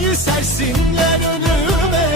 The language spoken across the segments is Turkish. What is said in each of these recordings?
Dünyayı sersinler önüme.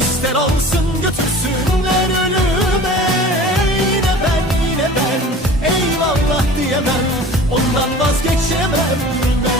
İster alsın götürsünler ölüme Yine ben yine ben. Eyvallah diyemem. Ondan vazgeçemem ben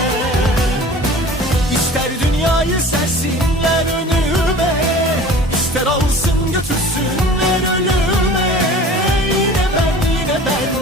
İster dünyayı sersinler önüme. İster alsın götürsünler ölüme Yine ben yine ben.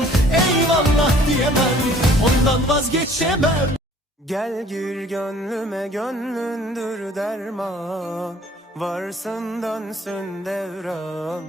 Eyvallah diyemem. Ondan vazgeçemem. Gel gir gönlüme gönlündür derman. Varsın dönsün devran.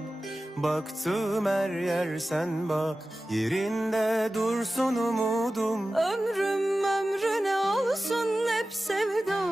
Baktım her yer sen bak. Yerinde dursun umudum. Ömrüm ömrüne olsun hep sevda.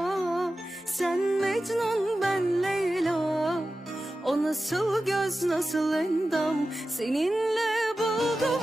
Sen Mecnun ben Leyla. O nasıl göz nasıl endam. Seninle buldum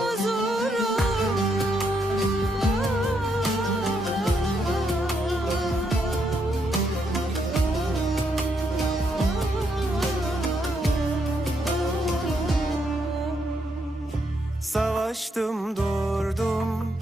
Savaştım durdum.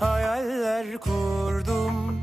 Hayaller kurdum.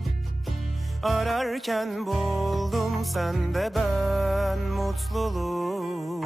Ararken buldum sende ben mutluluğu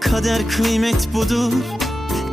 Kader kıymet budur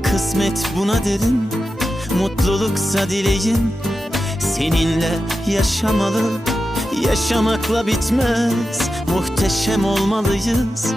Kısmet buna derim Mutluluksa dileğim Seninle yaşamalı Yaşamakla bitmez. Muhteşem olmalıyız.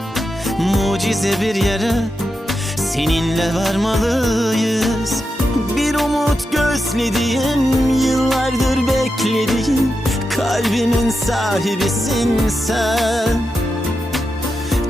Mucize bir yere Seninle varmalıyız. Bir umut gözlediğim Yıllardır beklediğim Kalbimin sahibisin sen.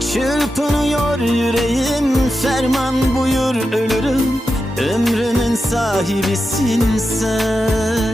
Çırpınıyor yüreğim Ferman buyur ölürüm. Ömrümün sahibisin sen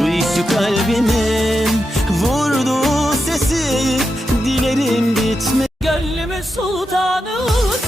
Duy şu kalbimin Vurduğu sesi Dilerim bitme. Gönlümün sultanısın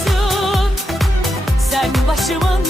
Sen başımın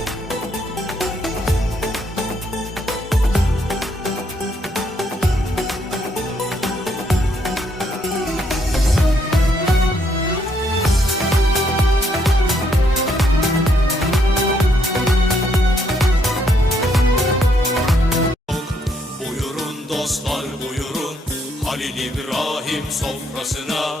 Halil İbrahim sofrasına.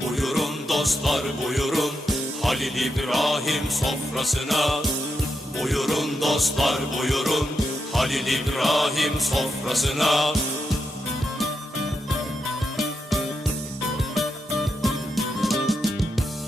Buyurun dostlar buyurun. Halil İbrahim sofrasına. Buyurun dostlar buyurun. Halil İbrahim sofrasına.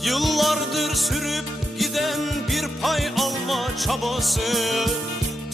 Yıllardır sürüp giden bir pay alma çabası.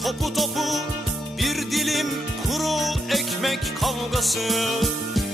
Topu topu bir dilim kuru ekmek kavgası.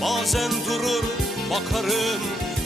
Bazen durur bakarım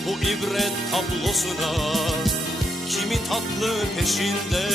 bu ibret tablosuna. Kimi tatlı peşinde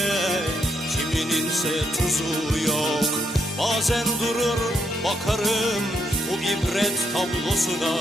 kimininse tuzu yok. Bazen durur bakarım bu ibret tablosuna.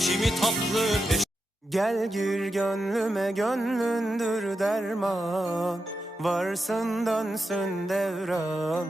Kimi tatlı peşinde Gel gir gönlüme gönlündür derman Varsın dönsün devran.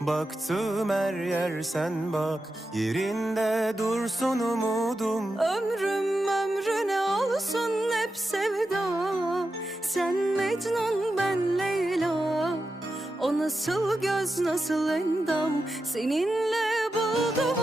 Baktım her yer sen bak. Yerinde dursun umudum. Ömrüm ömrüne olsun hep sevda. Sen Mecnun ben Leyla. O nasıl göz nasıl endam? Seninle buldum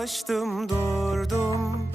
Savaştım durdum.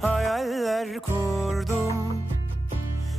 Hayaller kurdum.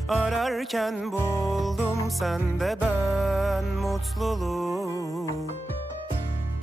Ararken buldum sende ben mutluluğu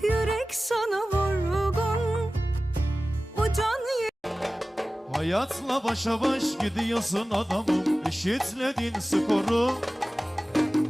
Yürek sana vurgun Bu can Hayatla başa baş gidiyorsun adamım Eşitledin skoru.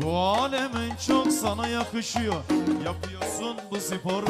Bu alemin çok sana yakışıyor Yapıyorsun bu sporu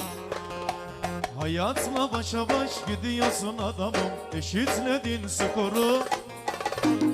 Hayatla başa baş gidiyorsun adamım. Eşitledin skoru.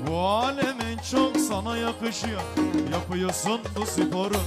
Bu alemin çok sana yakışıyor. Yapıyorsun bu sporu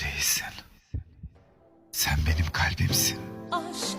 değilsin. Sen benim kalbimsin. Aşk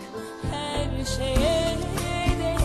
her şeye değer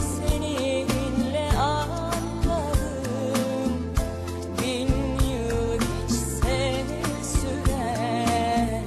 Seninle anladım Bin yıl geçse sürer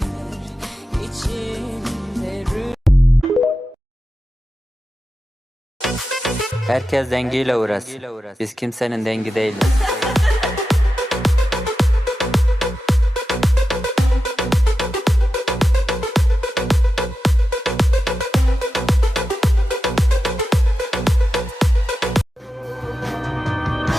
İçimde rüzgar Herkes dengiyle uğraşsın. Biz kimsenin dengi değiliz.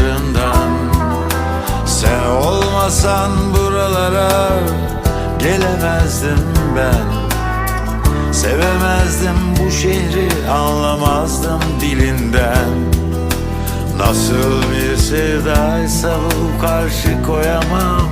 Pazarından Sen olmasan buralara gelemezdim ben. Sevemezdim bu şehri anlamazdım dilinden. Nasıl bir sevdaysa bu karşı koyamam.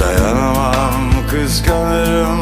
Dayanamam kıskanırım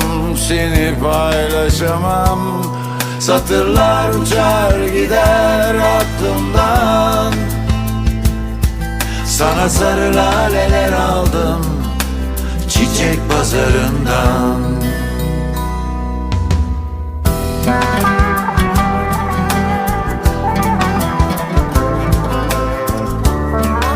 seni paylaşamam. Satırlar uçar gider aklımdan Sana sarı laleler aldım çiçek pazarından.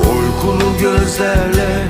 Uykulu gözlerle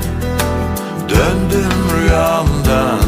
döndüm rüyamdan.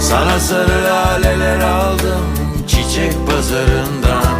Sana sarı laleler aldım çiçek pazarından.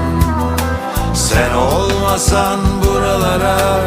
Sen olmasan buralara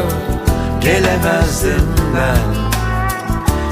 gelemezdim ben.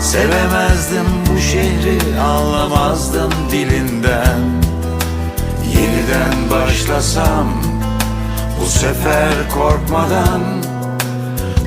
Sevemezdim bu şehri anlamazdım dilinden. Yeniden başlasam bu sefer korkmadan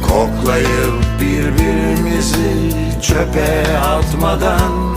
Koklayıp birbirimizi çöpe atmadan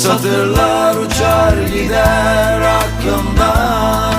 Satırlar uçar gider aklımdan.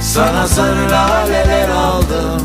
Sana sarı laleler aldım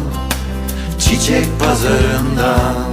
çiçek pazarından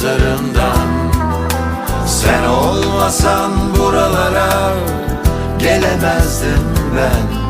çiçek pazarından Sen olmasan buralara gelemezdim ben.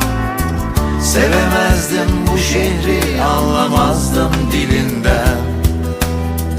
Sevemezdim bu şehri anlamazdım dilinden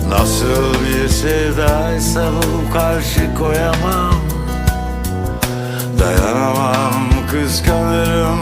Nasıl bir sevdaysa bu karşı koyamam. Dayanamam kıskanırım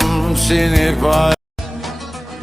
seni pay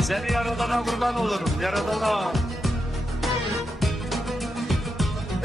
Seni yaradana kurban olurum yaradana.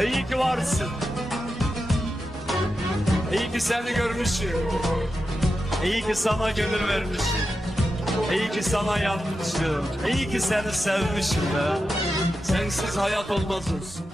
İyi ki varsın. İyi ki seni görmüşüm. İyi ki sana gönül vermişim. İyi ki sana yanmışım. İyi ki seni sevmişim be. Sensiz hayat olmaz olsun.